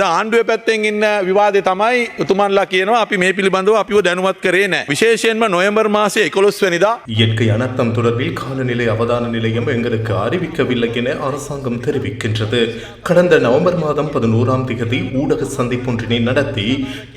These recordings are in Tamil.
ද ආණ්ඩුව පැත්තෙන් ඉන්න විවාදය තමයි උතුමන්ලා කියනවා අපි මේ පිළිබඳව අපිව දැනුවත් කරේ නෑ විශේෂයෙන්ම නොයම්බර් මාසේ එකොළොස් වනිදා இயற்கை அனர்த்தம் தொடர்பில் காலநிலை அவதான நிலையம் எங்களுக்கு அறிவிக்கவில்லை என அரசாங்கம் தெரிவிக்கின்றது கடந்த நவம்பர் மாதம் பதினோராம் திகதி ஊடக சந்திப்பொன்றினை நடத்தி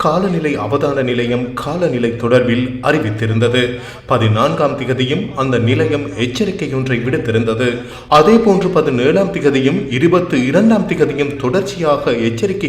காலநிலை அவதான நிலையம் காலநிலை தொடர்பில் அறிவித்திருந்தது பதினான்காம் திகதியும் அந்த நிலையம் எச்சரிக்கையொன்றை விடுத்திருந்தது அதே போன்று பதினேழாம் திகதியும் இருபத்தி இரண்டாம் திகதியும் தொடர்ச்சியாக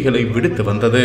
செய்திகளை விடுத்து வந்தது.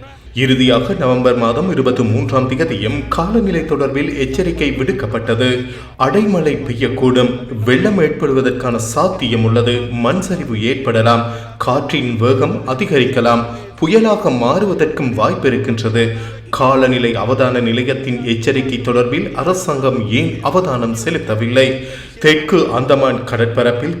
இறுதியாக நவம்பர் மாதம் இருபத்தி மூன்றாம் திகதியும் காலநிலை தொடர்பில் எச்சரிக்கை விடுக்கப்பட்டது. அடைமழை பெய்யக்கூடும். வெள்ளம் ஏற்படுவதற்கான சாத்தியம் உள்ளது. மண் சரிவு ஏற்படலாம். காற்றின் வேகம் அதிகரிக்கலாம். புயலாக மாறுவதற்கும் வாய்ப்பு இருக்கின்றது. காலநிலை அவதான நிலையத்தின் எச்சரிக்கை தொடர்பில் அரசாங்கம் ஏன் அவதானம் செலுத்தவில்லை? தெற்கு அந்தமான் கடற்பரப்பில்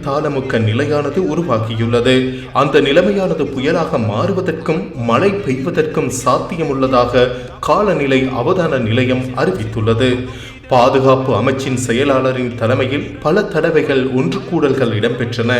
தாளமுக்க நிலையானது உருவாகியுள்ளது. அந்த நிலைமையானது புயலாக மாறுவதற்கும் மழை பெய்வதற்கும் சாத்தியமுள்ளதாக காலநிலை அவதான நிலையம் அறிவித்துள்ளது. பாதுகாப்பு அமைச்சின் செயலாளரின் தலைமையில் பல தடவைகள் ஒன்று கூடல்கள் இடம்பெற்றன.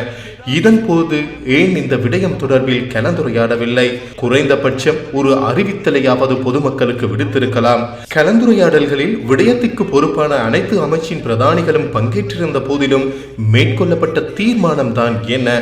இதன்போது ஏன் இந்த விடயம் தொடர்பில் கலந்துரையாடவில்லை? குறைந்தபட்சம் ஒரு அறிவித்தலையாவது பொதுமக்களுக்கு விடுத்திருக்கலாம். கலந்துரையாடல்களில் விடயத்திற்கு பொறுப்பான அனைத்து அமைச்சின் பிரதானிகளும் பங்கேற்றிருந்த போதிலும் மேற்கொள்ளப்பட்ட தீர்மானம்தான் என்ன?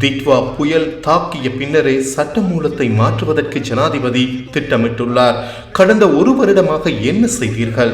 திட்வா புயல் தாக்கிய பின்னரே சட்டமூலத்தை மாற்றுவதற்கு ஜனாதிபதி திட்டமிட்டுள்ளார். கடந்த ஒரு வருடமாக என்ன செய்தீர்கள்?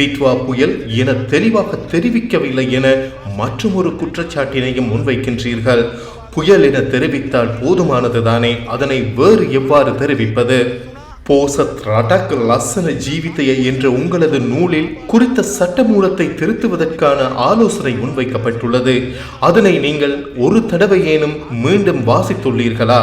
திட்வா புயல் என தெளிவாக தெரிவிக்கவில்லை என மற்றொரு குற்றச்சாட்டினையும் முன்வைக்கின்றீர்கள். புயல் என தெரிவித்தால் போதுமானதுதானே. அதனை வேறு எவ்வாறு தெரிவிப்பது? போசத் ரடக் லசன ஜீவிதைய என்ற உங்களது நூலில் குறித்த சட்டமூலத்தை திருத்துவதற்கான ஆலோசனை முன்வைக்கப்பட்டுள்ளது அதனை நீங்கள் ஒரு தடவையேனும் மீண்டும் வாசித்துள்ளீர்களா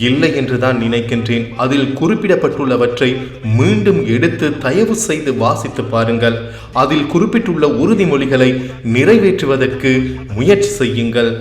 இல்லை என்றுதான் நினைக்கின்றேன் அதில் குறிப்பிடப்பட்டுள்ளவற்றை மீண்டும் எடுத்து தயவு செய்து வாசித்து பாருங்கள் அதில் குறிப்பிட்டுள்ள உறுதிமொழிகளை நிறைவேற்றுவதற்கு முயற்சி செய்யுங்கள்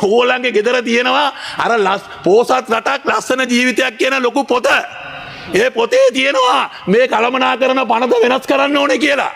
කෝලන්ගේ ගෙදර තියෙනවා අර ලස් පෝසත් රටක් ලස්සන ජීවිතයක් කියන ලොකු පොත. ඒ පොතේ තියෙනවා මේ කළමනා කරන පනත වෙනස් කරන්න ඕනේ කියලා.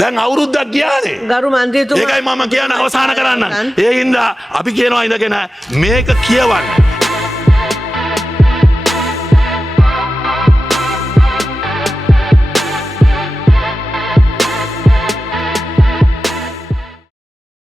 දැන් අවුරුද්දක් ගියානේ. ගරු මන්ත්‍රීතුමා ඒකයි මම කියන අවසාන කරන්න. ඒ හින්දා අපි කියනවා ඉඳගෙන මේක කියවන්න.